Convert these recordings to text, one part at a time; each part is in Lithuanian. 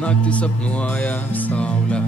naktį sapnuoja saulę,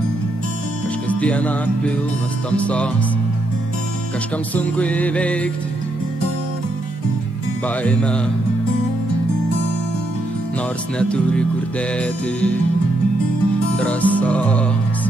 kažkas diena pilnas tamsos, kažkam sunku įveikti baimę, nors neturi kur dėti drąsos.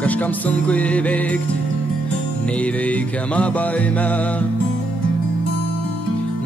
Kažkam sunku įveikti neįveikiamą baimę,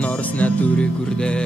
nors neturi kur dėti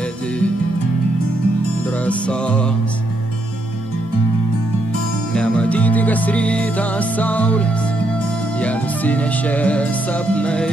drąsos. Nematyti kas rytą saulės, ją nusinešė sapnai,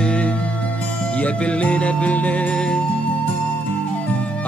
jie pilni nepilni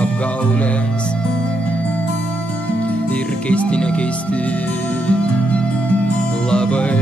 apgaulės ir keisti nekeisti labai.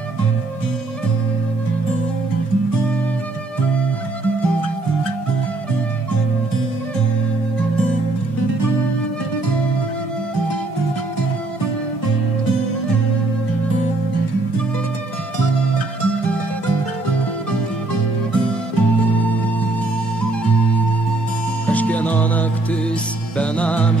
Kažkieno naktis benami,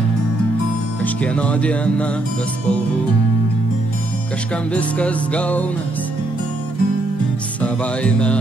kažkieno diena be spalvų, kažkam viskas gaunas savaime,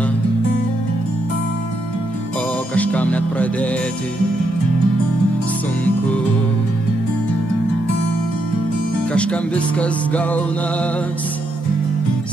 o kažkam net pradėti sunku. Kažkam viskas gaunas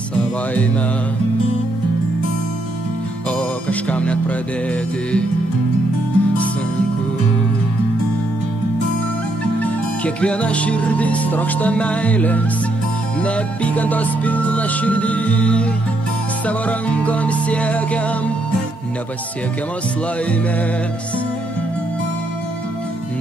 savaime, o kažkam net pradėti sunku. Kiekviena širdis trokšta meilės, neapykantos pilna širdį, savo rankomis siekiam nepasiekiamos laimės.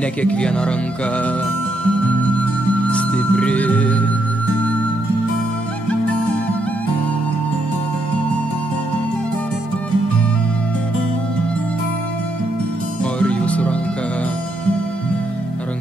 Ne kiekviena ranka stipri.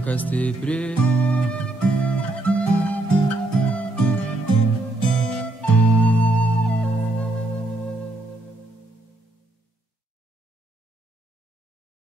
ranka stipri